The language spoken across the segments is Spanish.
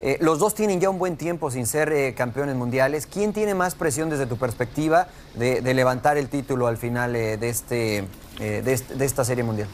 Eh, los dos tienen ya un buen tiempo sin ser eh, campeones mundiales. ¿Quién tiene más presión desde tu perspectiva de, levantar el título al final eh, de, este, de, esta serie mundial?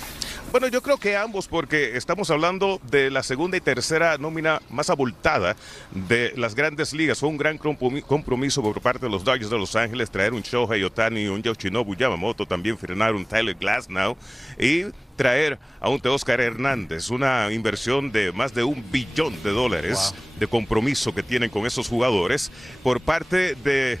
Bueno, yo creo que ambos, porque estamos hablando de la segunda y tercera nómina más abultada de las grandes ligas. Fue un gran compromiso por parte de los Dodgers de Los Ángeles traer un Shohei Otani, un Yoshinobu Yamamoto, también frenar un Tyler Glasnow y traer a un Teóscar Hernández, una inversión de más de un billón de dólares de compromiso que tienen con esos jugadores por parte de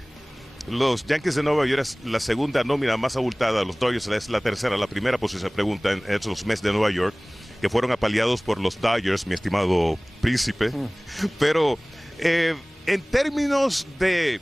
los Yankees de Nueva York es la segunda nómina más abultada, los Dodgers es la tercera, la primera, pues se pregunta en esos meses de Nueva York, que fueron apaleados por los Dodgers, mi estimado príncipe. Mm. Pero eh, en términos de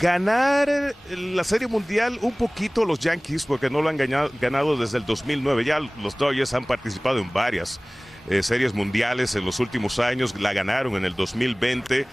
ganar la Serie Mundial un poquito los Yankees, porque no lo han ganado, desde el 2009. Ya los Dodgers han participado en varias eh, series mundiales en los últimos años, la ganaron en el 2020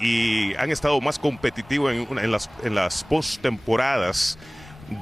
y han estado más competitivos en, las, en las postemporadas.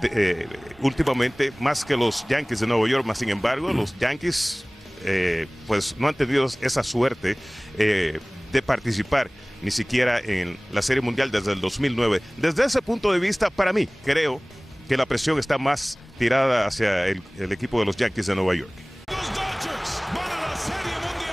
Eh, últimamente más que los Yankees de Nueva York, más sin embargo, los Yankees eh, pues no han tenido esa suerte de participar ni siquiera en la Serie Mundial desde el 2009. Desde ese punto de vista, para mí, creo que la presión está más tirada hacia el, equipo de los Yankees de Nueva York. Los Dodgers van a la Serie Mundial.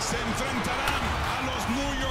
Se enfrentarán a los New York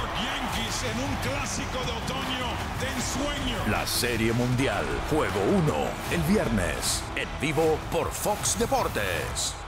Yankees en un clásico de otoño de ensueño. La Serie Mundial, juego 1, el viernes, en vivo por Fox Deportes.